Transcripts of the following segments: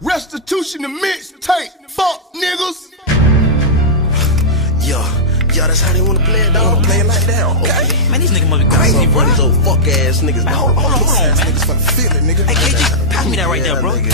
Restitution the mixtape. Fuck niggas. Yeah, yeah, that's how they wanna play it, dog. Play it like that, okay? Man, these niggas must be crazy, bro. These old fuck ass niggas, Man, hold, hold on, hold on, man. Niggas finna feel it, nigga. Hey, KG, pass me that right there, bro. nigga.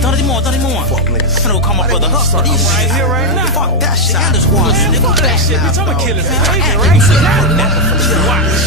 Throw it more, throw it more. Fuck niggas. I'm finna go call my brother up, but these right niggas here, right now. Fuck that shit. I just watch, nigga. Fuck that shit, bitch. I'ma kill it. Man, Take it I right ain't now. Watch.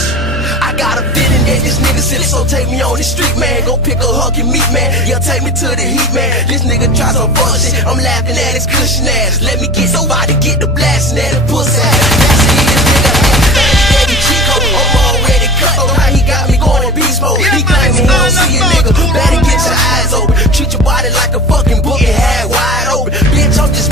I got a feeling that this nigga silly, so take me on the street, man. Go pick a hunk and meat, man. Yeah, take me to the heat, man. This nigga try some fuck shit. I'm laughing at his cushion ass. Let me get somebody get the blasting at the pussy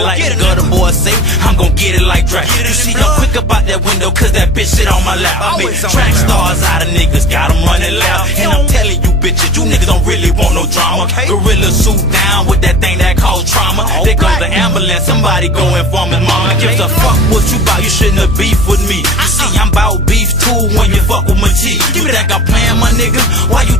grab my scrap. Like the Guttah Boi say, I'm gon' get it like Drake. You see, I'm quick up out that window, cause that bitch sit on my lap. I make track stars out of niggas, got 'em running loud. And I'm telling you bitches, you niggas don't really want no drama. Gorilla suit down with that thing that cause trauma. They go the ambulance, somebody go inform his mama. Gives a fuck what you bout, you shouldn't have beef with me. You see, I'm bout beef too when you fuck with my G. You think I'm playing my nigga? Why you think they call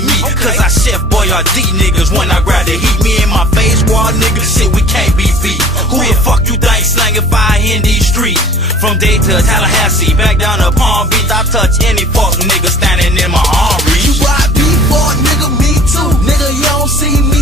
me? Cause I chef Boyardee niggas when I grab the heat. Me and my face squad niggas, shit, we can't be beat. Who the fuck you think slangin' fire in these streets? From Dade to Tallahassee, back down to Palm Beach, I touch any fuck nigga standing in my arm reach. You YB, fuck nigga, me too. Nigga, you don't see me,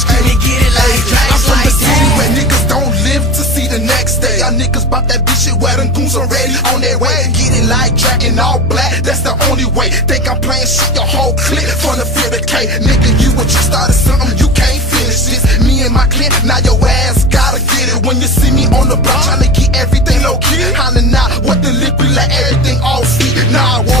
goons already on their way. Get it like Jack in all black, that's the only way. Think I'm playing shit, your whole clip from the fear to K. Nigga, you what you started something, you can't finish this. Me and my clip, now your ass gotta get it. When you see me on the block, tryna keep everything low key. Hollering out what the liquid, let everything off feet. Nah, water, it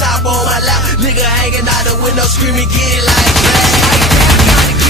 that on my lap. Nigga hanging out the window screaming, get it like that.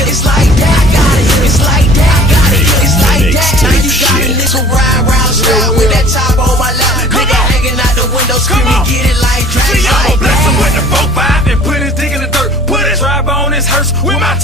It's like that, I get it. It's like that, I get it. It's like that. Now you got a nigga ride round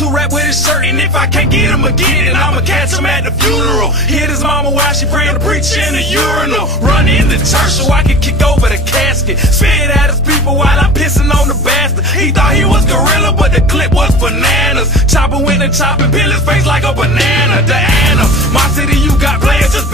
my rap with his shirt. And if I can't get him again, then I'ma catch him at the funeral. Hit his mama while she praying to preach in the urinal. Run in the church so I can kick over the casket. Spit at his people while I'm pissing on the bastard. He thought he was gorilla, but the clip was bananas. Chopper went and chopping, peel his face like a banana. Diana, my city, you got players, just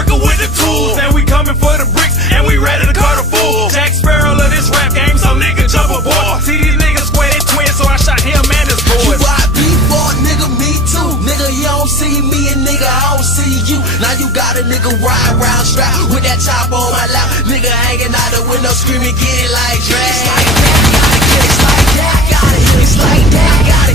Worker with the tools, and we coming for the bricks, and we ready to cut a fool. Jack Sparrow of this rap game, so nigga jump aboard. See these niggas swear they twins, so I shot him and his You boys. YB, fuck nigga, me too. Nigga, you don't see me, and nigga, I don't see you. Now you got a nigga ride round strap with that chopper on my lap. Nigga hanging out the window screaming, get it. Like